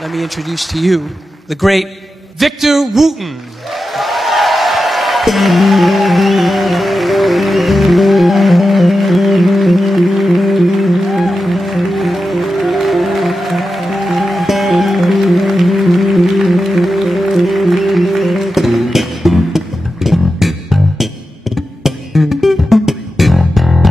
let me introduce to you the great Victor Wooten.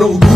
Hold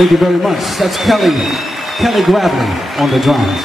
Thank you very much. That's Kenny, Kenny Gravely on the drums.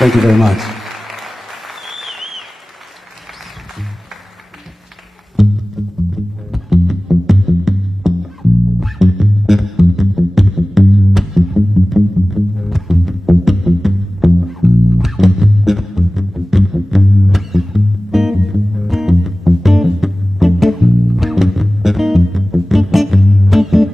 Thank you very much.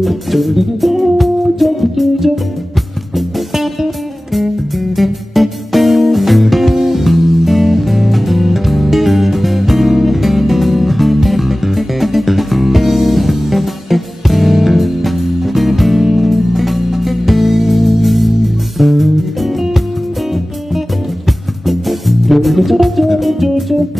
do do do do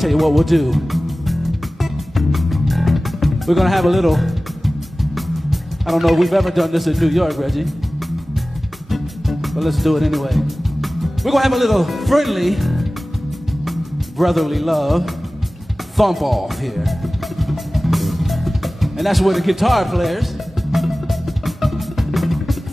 tell you what we'll do. We're gonna have a little. I don't know if we've ever done this in New York, Regi, but let's do it anyway. We're gonna have a little friendly, brotherly love thump off here. And that's where the guitar players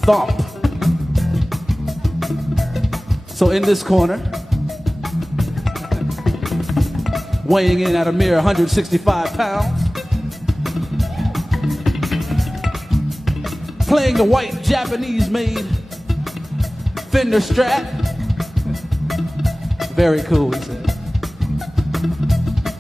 thump. So in this corner, weighing in at a mere 165 pounds, playing the white Japanese made Fender Strat. Very cool, he said.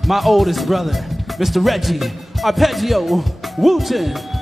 My oldest brother, Mr. Regi Arpeggio Wooten.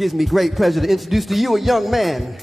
Gives me great pleasure to introduce to you a young man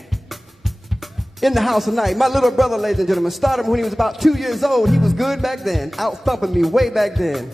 in the house tonight. My little brother, ladies and gentlemen, started when he was about two years old. He was good back then, out thumping me way back then.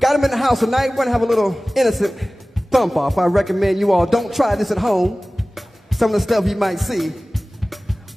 Got him in the house tonight. We're gonna have a little innocent thump off. I recommend you all don't try this at home. Some of the stuff you might see.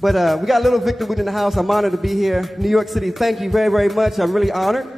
But uh, we got a little Victor Wood in the house. I'm honored to be here. New York City, thank you very, very much. I'm really honored.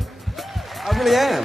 I really am.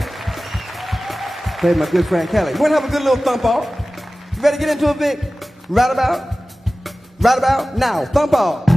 Played my good friend Kenny. We're gonna have a good little thump off. You ready to get into a Vic? Right about? Right about now. Thump off.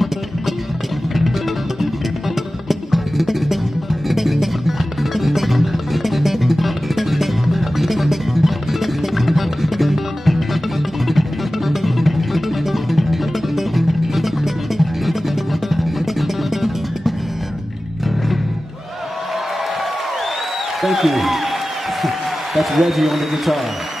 Regi on the guitar.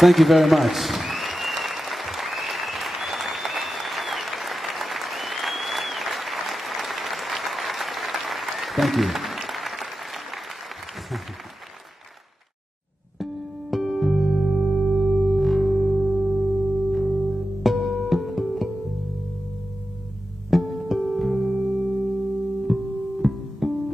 Thank you very much.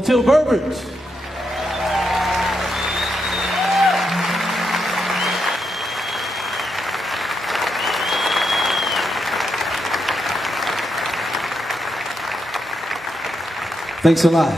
Oteil Burbridge. Thanks a lot.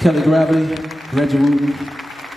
Kenny Gravely, Regi Wooten.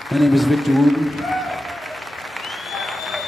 My name is Victor Wooten.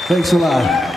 Thanks a lot.